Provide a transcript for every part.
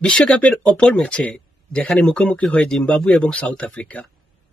বিশ্বকাপের অপর ম্যাচে, যেখানে মুখোমুখি হয়ে জিম্বাবুয়ে এবং সাউথ আফ্রিকা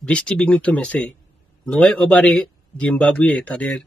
বৃষ্টিবিঘ্নিত ম্যাচে নয় ওভারে জিম্বাবুয়ে তাদের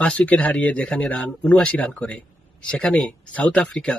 পাঁচ উইকেট হারিয়ে যেখানে রান, উনআশি রান করে, সেখানে সাউথ আফ্রিকা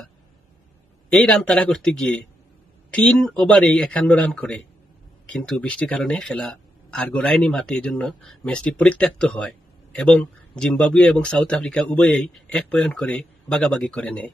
এই রান তারা করতে গিয়ে তিন ওভারে একান্ন রান করে। কিন্তু বৃষ্টির কারণে খেলা আর গড়ায়নি মাঠে, এজন্য ম্যাচটি পরিত্যক্ত হয় এবং জিম্বাবুয়ে এবং সাউথ আফ্রিকা উভয়েই এক পয়েন্ট করে বাগাবাগি করে নেয়।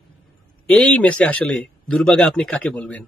এই ম্যাচে আসলে দুর্ভাগা আপনি কাকে বলবেন?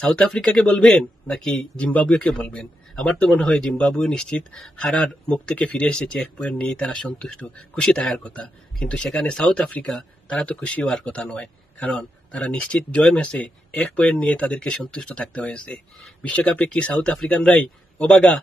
সাউথ আফ্রিকাকে বলবেন নাকি জিম্বাবুয়েকে বলবেন? আমার তো মনে হয় জিম্বাবুয়ে নিশ্চিত হারার মুখ থেকে ফিরে এসেছে, এক পয়েন্ট নিয়ে তারা সন্তুষ্ট, খুশি থাকার কথা। কিন্তু সেখানে সাউথ আফ্রিকা, তারা তো খুশি হওয়ার কথা নয়, কারণ তারা নিশ্চিত জয় ম্যাচে এক পয়েন্ট নিয়ে তাদেরকে সন্তুষ্ট থাকতে হয়েছে। বিশ্বকাপে কি সাউথ আফ্রিকানরাই অবাগা?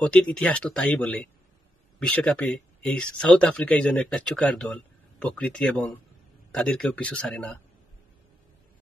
অতীত ইতিহাস তো তাই বলে। বিশ্বকাপে এই সাউথ আফ্রিকাই যেন একটা চুকার দল, প্রকৃতি এবং তাদেরকেও পিছু ছাড়ে না।